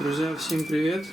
Друзі, всім привіт.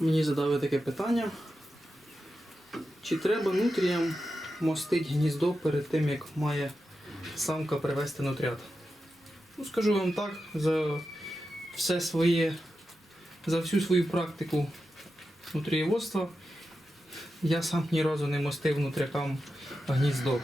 Мені задали таке питання. Чи треба нутріям мостить гніздо перед тим, як має самка привести нутрят? Ну, скажу вам так, за все своє, за всю свою практику нутрієводства я сам ні разу не мостив нутрякам гніздо.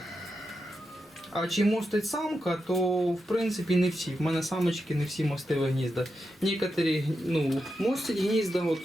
А чи мостить самка, то в принципі не всі. В мене самочки не всі мостили гнізда. Некоторі ну, мостять гнізда, от,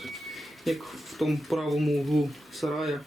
як в тому правому углу сарая.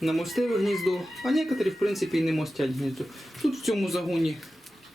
Намостили гніздо, а некоторі в принципі і не мостять гніздо. Тут в цьому загоні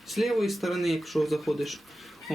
з лівої сторони, якщо заходиш, о,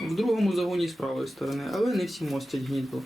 в другому загоні з правої сторони, але не всі мостять гніздо.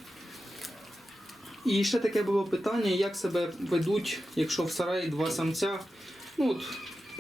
І ще таке було питання, як себе ведуть, якщо в сараї два самця. Ну от,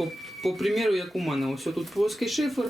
по, по приміру, як у мене, ось тут плоский шифер,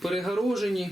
перегорожені.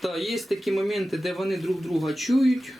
Та є такі моменти, де вони друг друга чують,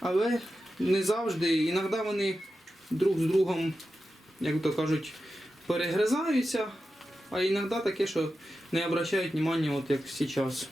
але не завжди. Іноді вони друг з другом, як то кажуть, перегризаються, а іноді таке, що не обращають уваги, от як зараз.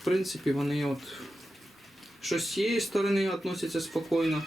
В принципі, вони от що з цієї сторони відносяться спокійно,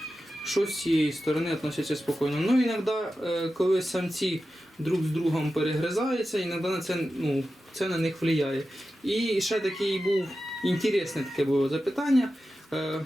що з цієї сторони відносяться спокійно. Ну, іноді, е, коли самці друг з другом перегризаються, іноді на це, ну, це на них впливає. І ще такий був інтересне таке було запитання. Е,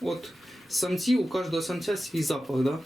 От самці, у кожного самця свій запах, да?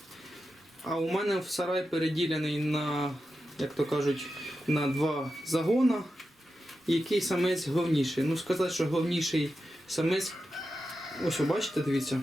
а у мене в сарай переділений на, як то кажуть, на два загона. Який самець головніший? Ну, сказати, що головніший самець Ось бачите, дивіться.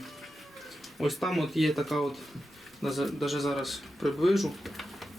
Ось там от є така от, навіть зараз приближу,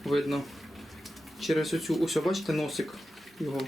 видно. Через оцю, ось бачите носик його.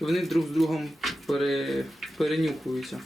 Вони друг з другом пере, перенюхуються.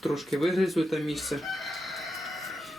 Трошки вигризли там місце.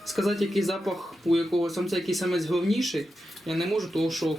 Сказати, який запах у якого самця, який самець головніший, я не можу, тому що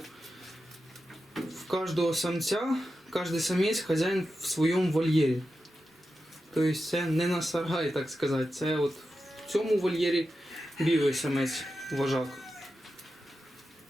в кожного самця, кожен самець хазяїн в своєму вольєрі. Тобто це не на сарай, так сказати. Це от в цьому вольєрі білий самець вожак.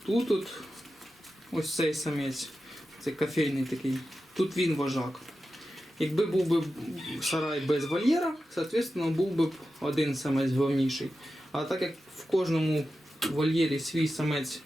Тут от ось цей самець, це кофейний такий. Тут він вожак. Якби був би сарай без вольєра, соответственно, був би один самець головніший. А так як в кожному вольєрі свій самець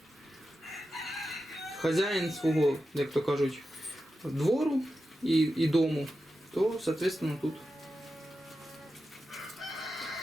хазяїн свого, як то кажуть, двору і, і дому, то, соответственно, тут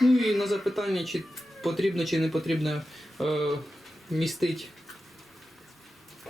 Ну і на запитання, чи потрібно чи не потрібно е, містити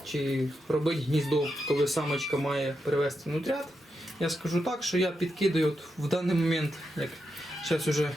чи робити гніздо, коли самочка має привезти нутрят. Я скажу так, що я підкидаю от в даний момент, як зараз вже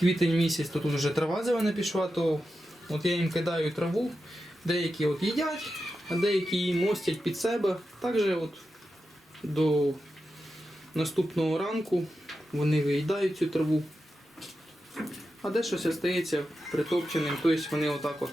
квітень місяць, тут вже трава зелена пішла, то от я їм кидаю траву, деякі от їдять, а деякі її мостять під себе. Також от до наступного ранку вони виїдають цю траву. А де щось остається притопченим, тобто вони отак от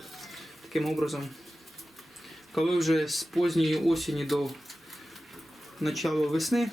таким образом. Коли вже з поздньої осені до начала весни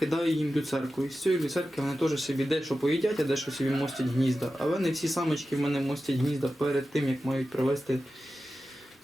кидаю їм люцерку. І з цієї люцерки вони теж собі дещо поїдять, а дещо собі мостять гнізда. Але не всі самочки в мене мостять гнізда перед тим, як мають привезти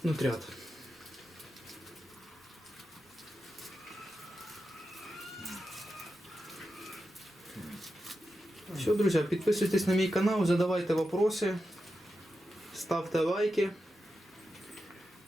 нутрят. Все, друзі, підписуйтесь на мій канал, задавайте вопроси, ставте лайки,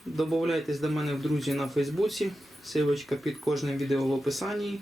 добавляйтесь до мене в друзі на Фейсбуці. Силочка під кожним відео в описанні.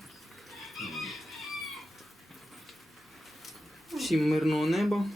Всім мирного неба,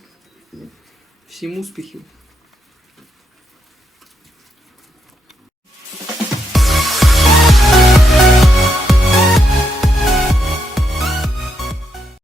всім успіхів!